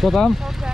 Co tam? Dobrze.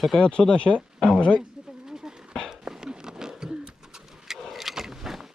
Czekaj, odsuda się. A, Uważaj.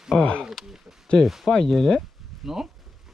O, ty, fajnie, nie? No.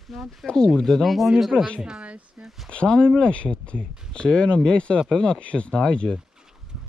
No, tylko Kurde, jakieś normalnie miejsce w trzeba lesie. znaleźć, nie? W samym lesie, ty. Czy no miejsce na pewno jakieś się znajdzie.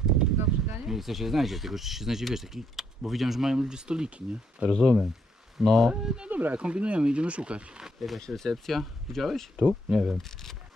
Dobrze, Daniel? Miejsce się znajdzie, tylko że się znajdzie, wiesz, taki... Bo widziałem, że mają ludzie stoliki, nie? Rozumiem. No, E, No dobra, kombinujemy, idziemy szukać. Jakaś recepcja, widziałeś? tu? Nie wiem.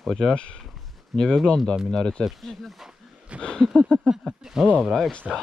Chociaż nie wygląda mi na recepcji. No dobra, ekstra.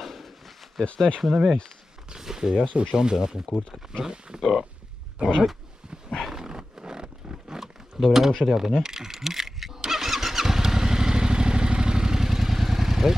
Jesteśmy na miejscu. Ty, ja sobie usiądę na tą kurtkę. O, Uważaj. Dobra, ja już odjadę, nie? Okej.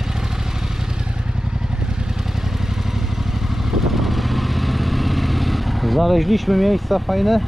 Znaleźliśmy miejsca fajne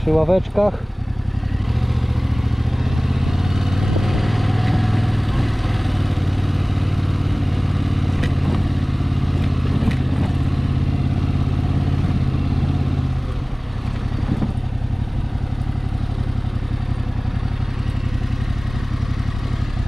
przy ławeczkach.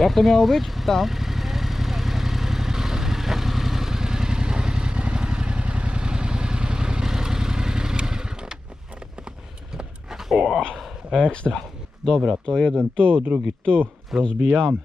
Jak to miało być? Tam. O, ekstra. Dobra, to jeden tu, drugi tu. Rozbijamy.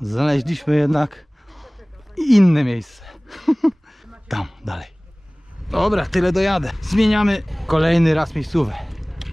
Znaleźliśmy jednak inne miejsce. Tam, dalej. Dobra, tyle dojadę. Zmieniamy kolejny raz miejscówę.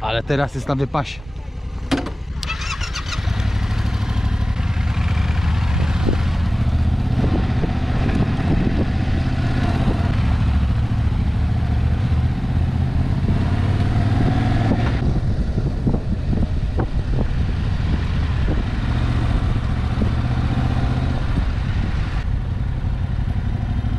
Ale teraz jest na wypasie.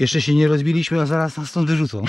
Jeszcze się nie rozbiliśmy, a zaraz nas stąd wyrzucą.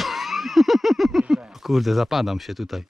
Kurde, zapadam się tutaj.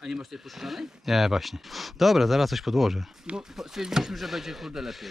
A nie masz tej poszerzonej? Nie, właśnie. Dobra, zaraz coś podłożę. Bo stwierdziliśmy, że będzie kurde lepiej.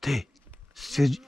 Ty, stwierdzi...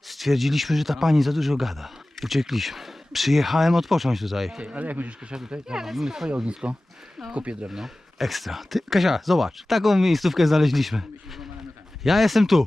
stwierdziliśmy, że ta pani za dużo gada. Uciekliśmy. Przyjechałem odpocząć tutaj. Ty, ale jak myślisz, Kasia, tutaj? Dobra, mamy swoje ognisko. Kupię drewno. Ekstra. Ty, Kasia, zobacz. Taką miejscówkę znaleźliśmy. Ja jestem tu.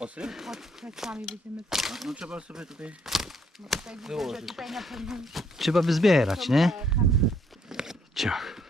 Ostry? Chodź, plecami będziemy tylko. No trzeba sobie tutaj... No tutaj widzę, że tutaj na pewno Trzeba by zbierać, nie? Ciach.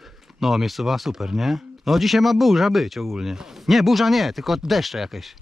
No, miejscowa super, nie? No dzisiaj ma burza być ogólnie. Nie, burza nie, tylko deszcze jakieś.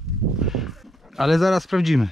Ale zaraz sprawdzimy.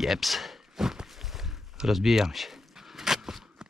Jeps. Rozbijam się.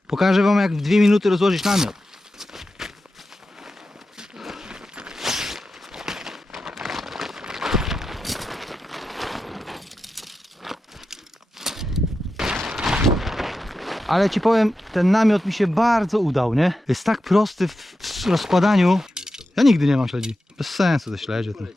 Pokażę wam jak w dwie minuty rozłożyć namiot. Ale ci powiem, ten namiot mi się bardzo udał, nie? Jest tak prosty w, rozkładaniu. Ja nigdy nie mam śledzi. Bez sensu te śledzie. To. No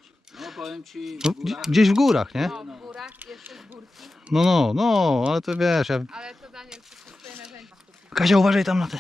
powiem ci... No, gdzie- gdzieś w górach, nie? no, w górach, jeszcze z górki, No, no, no, ale to wiesz, ja... ale to Daniel wszystko stoi na rzędzie. Kazia, uważaj tam na te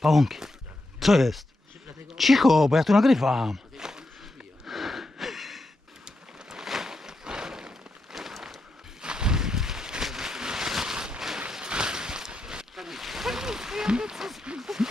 pałąki. Co jest? Cicho, bo ja tu nagrywam.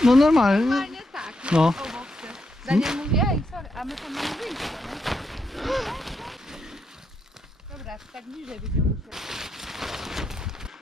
No normalnie. Normalnie tak, No. owoce. Daniel mówi, ej, sorry, a my tam mamy wyjście, nie? Dobra, tak bliżej będziemy musieli.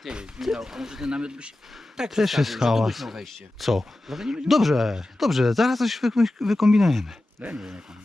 Ty, Michał, a może ten namiot byś... Tak Też jest przestawił, tu hałas. miał wejście. Co? Nie Dobrze, dobrze, zaraz coś wy, wykombinujemy. Daj mi jak on.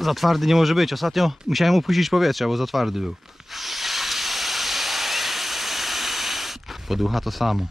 Za twardy nie może być. Ostatnio musiałem upuścić powietrze, bo za twardy był. Poducha to samo.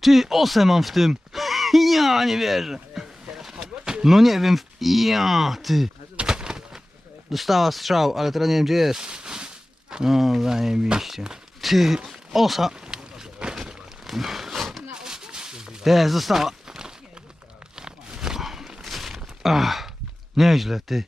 Ty, osę mam w tym. Ja nie wierzę. No nie wiem. Ja, ty. Dostała strzał, ale teraz nie wiem gdzie jest. No zajebiście. Ty, osa. Nie, została. Ach, nieźle, ty.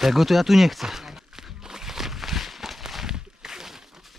Tego to ja tu nie chcę.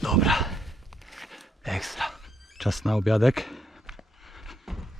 Dobra. Ekstra. Czas na obiadek.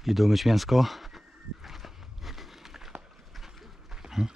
Idę myć mięsko. Hmm.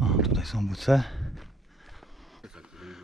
O,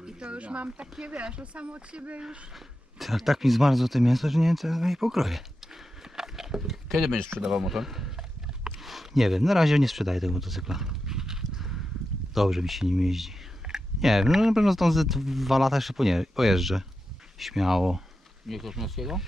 I to już mam takie, wiesz, to samo od siebie już. Ale tak mi zmarzło to mięso, że nie wiem co ja jej pokroję. Kiedy będziesz sprzedawał motor? Nie wiem, na razie nie sprzedaję tego motocykla. Dobrze mi się nim jeździ. Nie wiem, no na pewno stąd ze dwa lata jeszcze ponie- pojeżdżę. Śmiało. Nie Koszmowskiego?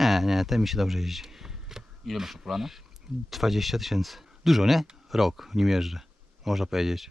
Nie, nie, ten mi się dobrze jeździ. Ile masz plana? 20 tysięcy. Dużo, nie? Rok nim jeżdżę. Można powiedzieć.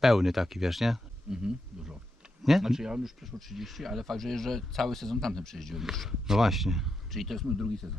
Pełny taki, wiesz, nie? Mhm, dużo. Nie? Znaczy ja mam już przeszło 30, ale fakt, że cały sezon tamten przejeździłem jeszcze. No właśnie. Czyli to jest mój drugi sezon.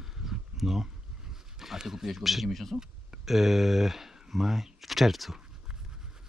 No. A ty kupiłeś go w Przy- jakim miesiącu? Yy, maj, w czerwcu.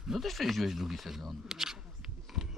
No też przejeździłeś drugi sezon.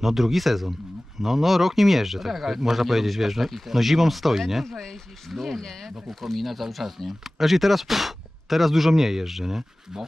No drugi sezon. No, no rok nim jeżdżę, No tak, tak, ale można nie powiedzieć, robisz wiesz, no, takich no teraz, zimą no. stoi, Ale nie? dużo jeździsz. Dużo. Nie, nie. Wokół komina cały czas, nie? Znaczy teraz, pff, teraz dużo mniej jeżdżę, nie? Bo?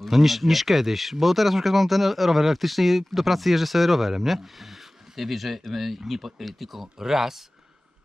No niż, niż kiedyś, bo teraz na przykład mam ten rower elektryczny i do pracy jeżdżę sobie rowerem, nie? Ty wiesz, że y, nie, po- y, tylko raz,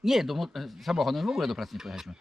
nie, do, mo- y, samochodem w ogóle do pracy nie pojechaliśmy.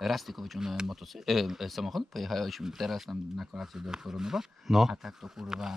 Raz tylko wyciągnąłem motocykl, y, y, samochód, pojechaliśmy teraz tam na kolację do Koronowa, No, a tak to kurwa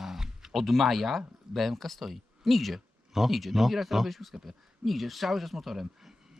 od maja BMK stoi. Nigdzie, no, nigdzie. no, Drugi raz no, no. byliśmy w sklepie. Nigdzie, cały czas motorem.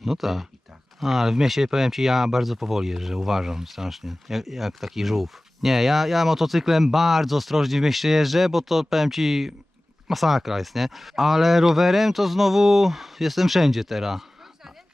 No tak. Tak. A, ale w mieście powiem Ci, ja bardzo powoli jeżdżę, uważam strasznie, jak, jak taki żółw. Nie, ja, ja motocyklem bardzo ostrożnie w mieście jeżdżę, bo to powiem Ci, masakra jest, nie? Ale rowerem to znowu jestem wszędzie teraz.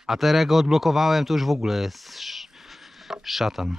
A teraz go odblokowałem, to już w ogóle jest sz- szatan.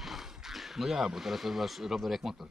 No ja, bo teraz to masz rower jak motor.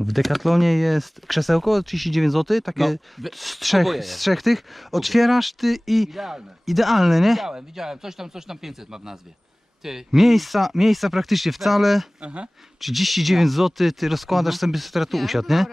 W Decathlonie jest krzesełko 39 zł, takie No, wy- z, trzech, z trzech tych. Otwierasz ty i Idealne. idealne, nie? Widziałem, widziałem, coś tam, coś tam 500 ma w nazwie. Ty. Miejsca, miejsca praktycznie wcale. Aha. 39 zł, ty rozkładasz sobie sobie tu Nie, usiadł, no nie?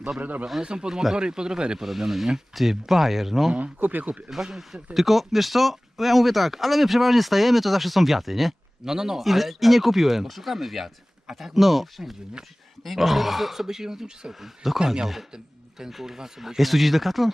dobra dobre. One są pod motory i pod rowery porobione, nie? Ty, bajer, no. No. Kupię, kupię. Właśnie te, te... Tylko, wiesz co, ja mówię tak, ale my przeważnie stajemy, to zawsze są wiaty, nie? No, no, no. I, ale, I nie kupiłem. Bo szukamy wiatr. A tak No. wszędzie, nie? Przecież- Tak jak oh. teraz sobie siedział na tym krzesełku. Dokładnie. Ten miał ten, ten kurwa, co Jest tu gdzieś Decathlon?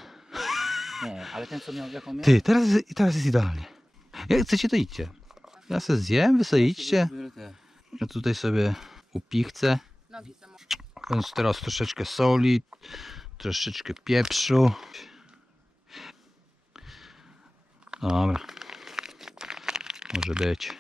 Nie, ale ten co miał, jaką miał? Ty, teraz, jest- teraz jest idealnie. Jak chcecie, to idźcie. Ja sobie zjem, wy sobie idźcie. Ja tutaj sobie upichcę. Więc teraz troszeczkę soli, troszeczkę pieprzu. Dobra. Może być.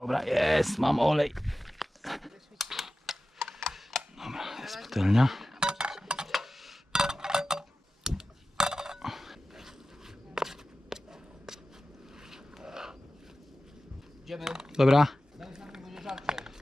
Dobra, jest, mam olej. Dobra, jest patelnia. Dobra.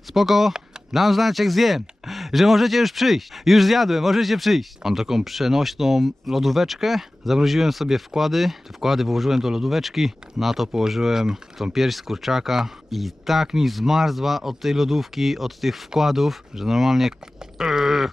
Spoko. Dam znać jak zjem, że możecie już przyjść. Już zjadłem, możecie przyjść. Mam taką przenośną lodóweczkę. Zamroziłem sobie wkłady. Wkłady włożyłem do lodóweczki. Na to położyłem tą pierś z kurczaka. I tak mi zmarzła od tej lodówki, od tych wkładów, że normalnie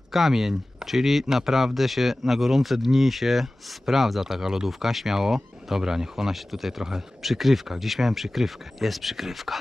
kamień. Czyli naprawdę się na gorące dni się sprawdza taka lodówka, śmiało. Dobra, niech ona się tutaj trochę... Przykrywka, gdzieś miałem przykrywkę. Jest przykrywka.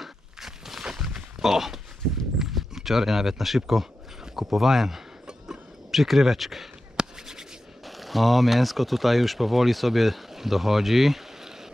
O! Wczoraj nawet na szybko kupowałem przykryweczkę. O, mięsko tutaj już powoli sobie dochodzi.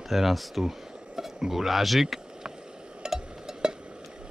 Teraz tu gularzyk.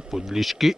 Pudliszki.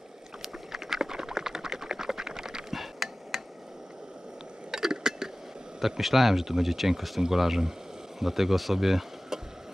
Tak myślałem, że tu będzie cienko z tym gularzem. Dlatego sobie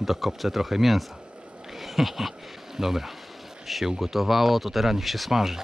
dokopcę trochę mięsa. Dobra. Się ugotowało, to teraz niech się smaży.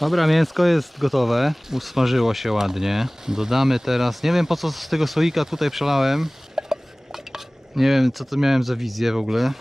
Dobra, mięsko jest gotowe. Usmażyło się ładnie. Dodamy teraz, nie wiem po co z tego słoika tutaj przelałem. Nie wiem co to miałem za wizję w ogóle.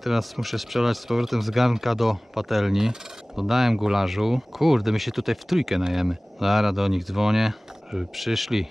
Teraz muszę sprzelać z powrotem z garnka do patelni. Dodałem gularzu. Kurde, my się tutaj w trójkę najemy. Zaraz do nich dzwonię, żeby przyszli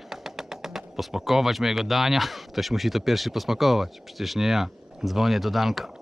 posmakować mojego dania. Ktoś musi to pierwszy posmakować, przecież nie ja. Dzwonię do Danka.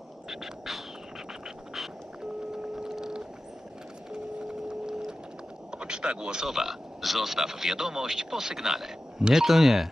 Zostaw wiadomość po sygnale. Nie, to nie.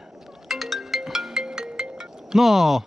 No!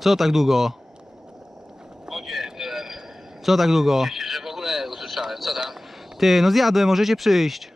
Co tak długo? Odzie, Co tak długo? że w ogóle usłyszałem, co tam? Ty, no zjadłem, możecie przyjść.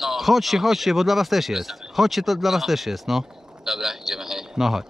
No, Chodźcie, chodźcie, bo dla was też jest. Chodźcie, to dla was też jest, no. Dobra, idziemy, hej. No chodź.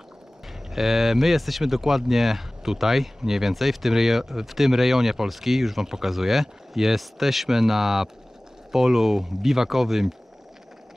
E, my jesteśmy dokładnie tutaj, mniej więcej, w tym, rejo- w tym rejonie Polski, już wam pokazuję. Jesteśmy na polu biwakowym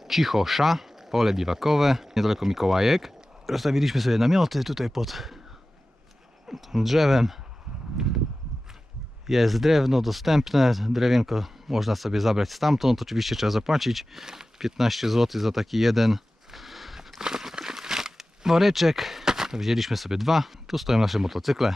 Cichosza, pole biwakowe, niedaleko Mikołajek. Rozstawiliśmy sobie namioty tutaj pod drzewem. Jest drewno dostępne, drewienko można sobie zabrać stamtąd, oczywiście trzeba zapłacić 15 zł za taki jeden woreczek. Wzięliśmy sobie dwa. Tu stoją nasze motocykle.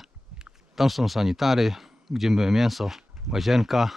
Tam są sanitary, gdzie myłem mięso, łazienka.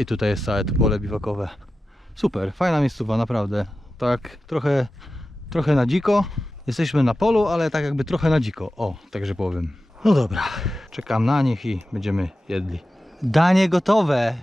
I tutaj jest całe to pole biwakowe. Super, fajna miejscowa, naprawdę. Tak trochę, trochę na dziko. Jesteśmy na polu, ale tak jakby trochę na dziko. O, także powiem. No dobra, czekam na nich i będziemy jedli. Danie gotowe.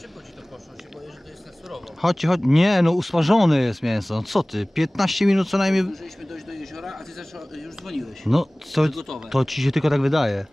Szybko ci to poszło, się boję, że to jest na surowo. Chodź, chodź. Nie, no usmażone jest mięso. No Co ty? 15 minut co najmniej. Zdążyliśmy dojść do jeziora, a ty już dzwoniłeś. No, co, Gotowe. to ci się tylko tak wydaje.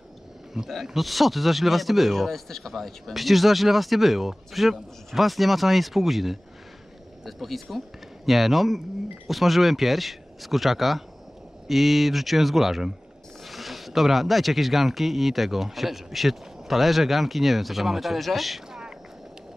Tak? No co ty, zobacz ile was nie bo było. jest też kawałek ci powiem. Przecież zobacz ile was nie było. Przecież tam was nie ma co najmniej z pół godziny. To jest po chińsku? Nie, no usmażyłem pierś z kurczaka i wrzuciłem z gularzem. Dobra, dajcie jakieś garnki i tego. Talerze. się, talerze, garnki, nie wiem co Gdzie tam mamy macie. talerze? Się-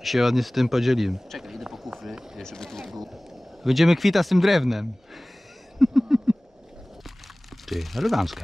Się ładnie z tym podzielimy. Czekaj, idę po kufry, żeby tu był. Będziemy kwita z tym drewnem. Ty, elegancka.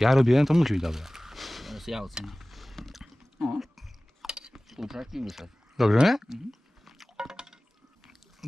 Ja robiłem, to musi być dobre. Teraz ja ocenię. O. Kurczak i wyszedł. Dobrze, nie?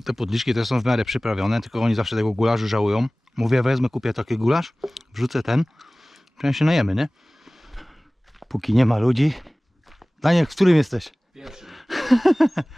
Te podliczki też są w miarę przyprawione, tylko oni zawsze tego gulaszu żałują. Mówię, wezmę, kupię taki gulasz, wrzucę ten, to się najemy, nie? Póki nie ma ludzi. Daniel, w którym jesteś? Pierwszy.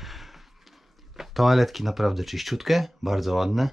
Toaletki naprawdę czyściutkie, bardzo ładne.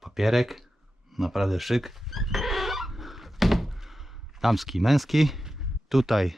Papierek, naprawdę szyk. Damski, męski. Tutaj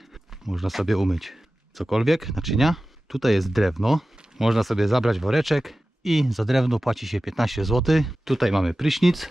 można sobie umyć cokolwiek, naczynia. Tutaj jest drewno. Można sobie zabrać woreczek i za drewno płaci się 15 zł. Tutaj mamy prysznic.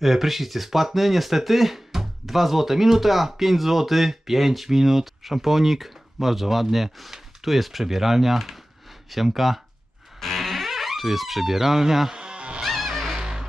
E, Prysznic jest płatny niestety. 2 zł minuta, 5 zł, 5 minut. Szamponik, bardzo ładnie. Tu jest przebieralnia. Siemka. Tu jest przebieralnia.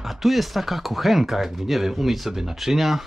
A tu jest taka kuchenka, jakby nie wiem, umyć sobie naczynia.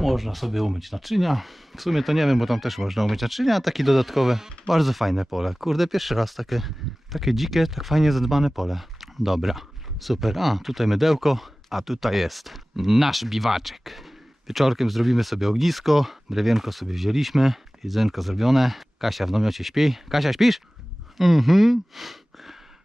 Można sobie umyć naczynia. W sumie to nie wiem, bo tam też można umyć naczynia, a takie dodatkowe. Bardzo fajne pole. Kurde, pierwszy raz takie, takie dzikie, tak fajnie zadbane pole. Dobra, super. A, tutaj mydełko, a tutaj jest nasz biwaczek. Wieczorkiem zrobimy sobie ognisko, drewienko sobie wzięliśmy, jedzenko zrobione. Kasia w namiocie śpi. Kasia, śpisz? Mhm.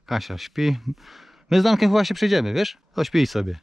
Kasia śpi. My z Dankiem chyba się przejdziemy, wiesz? To śpij sobie.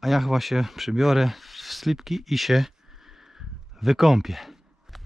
A ja chyba się przybiorę w slipki i się wykąpię.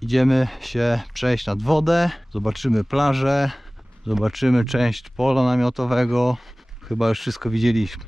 Idziemy się przejść nad wodę, zobaczymy plażę, zobaczymy część pola namiotowego. Chyba już wszystko widzieliśmy.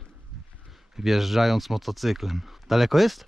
Wjeżdżając motocyklem. Daleko jest?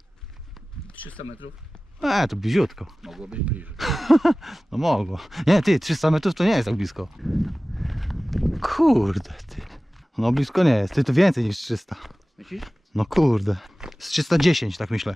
300 metrów. E, to bliziutko. Mogło być bliżej. No mogło. Nie, ty, 300 metrów to nie jest tak blisko. Kurde, ty. No blisko nie jest. Ty, to więcej niż 300. Myślisz? No kurde. Z 310, tak myślę.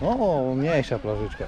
O, mniejsza plażyczka.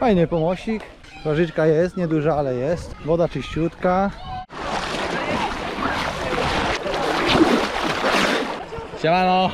Fajny pomocnik. Plażyczka jest, nieduża, ale jest. Woda czyściutka. Siemano.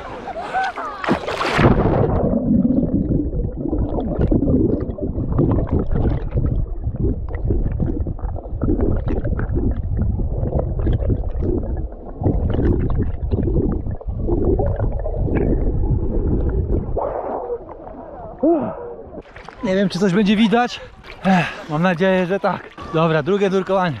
wiem, czy coś będzie widać. Ech, mam nadzieję, że tak. Dobra, drugie nurkowanie.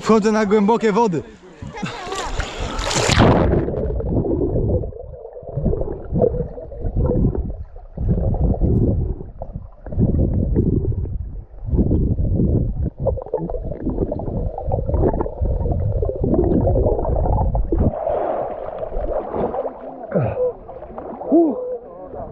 Wchodzę na głębokie wody.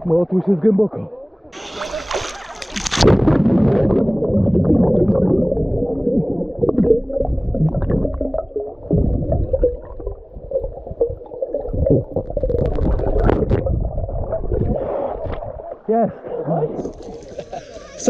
No tu już jest głęboko.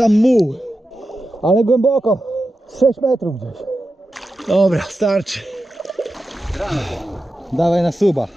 Sam muł. Ale głęboko. Z 6 metrów gdzieś. Dobra, starczy. Dawaj na suba.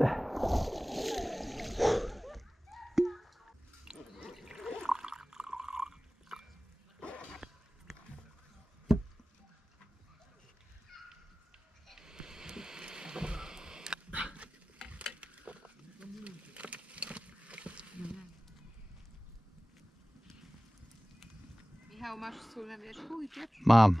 Michał, masz sól na wierzchu i pieprz? Mam.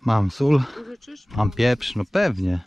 Mam sól, Użyczysz? mam pieprz, no pewnie.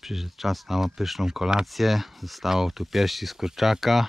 Przyszedł czas na pyszną kolację. Zostało tu piersi z kurczaka.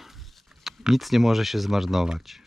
Nic nie może się zmarnować.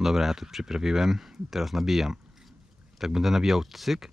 Dobra, ja tu przyprawiłem i teraz nabijam. Tak będę nabijał cyk,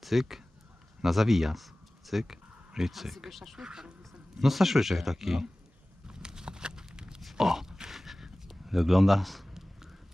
cyk, na zawijas. Cyk i cyk. No szaszłyczek taki. O! Wygląda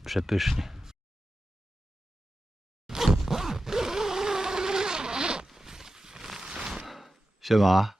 przepysznie. Siema.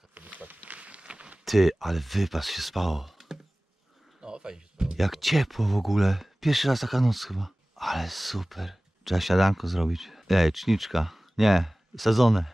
Ty, ale wypas się spało. No, fajnie się sprawa. Jak ciepło w ogóle. Pierwszy raz taka noc chyba. Ale super. Trzeba siadanko zrobić. Ej, czniczka. Nie, sezonę.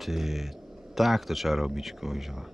Ty, tak to trzeba robić, kuźwa.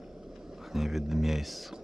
Nie w jednym miejscu.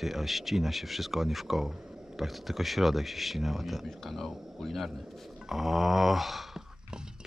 Ty, ale ścina się wszystko ładnie w koło. Tak to tylko środek się Te... być kanał kulinarny. O,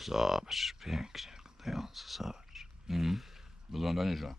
zobacz, pięknie wyglądające, zobacz. Mhm. Wygląda nieźle.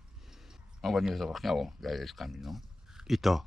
No ładnie zawachniało jajeczkami, no. I to.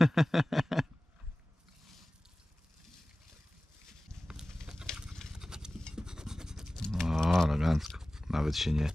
O, elegancko. Nawet się nie.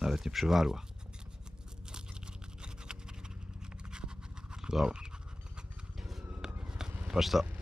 Nawet nie przywarła. Zobacz. Patrz to.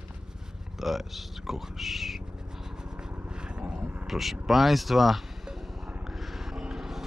To jest kucharz. Proszę Państwa.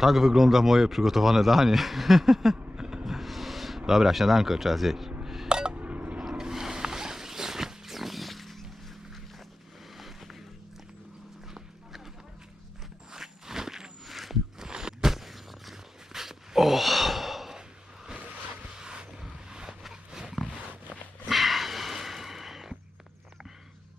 Tak wygląda moje przygotowane danie. Dobra, śniadanko trzeba zjeść.